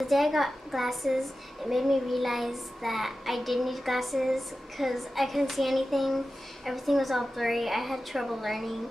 The day I got glasses, it made me realize that I did need glasses because I couldn't see anything. Everything was all blurry. I had trouble learning.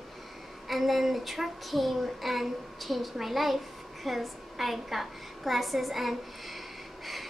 And then the truck came and changed my life because I got glasses and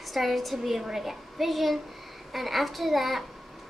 started to be able to get vision. And after that,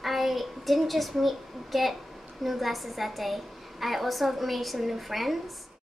I didn't just meet, get new glasses that day. I also made some new friends.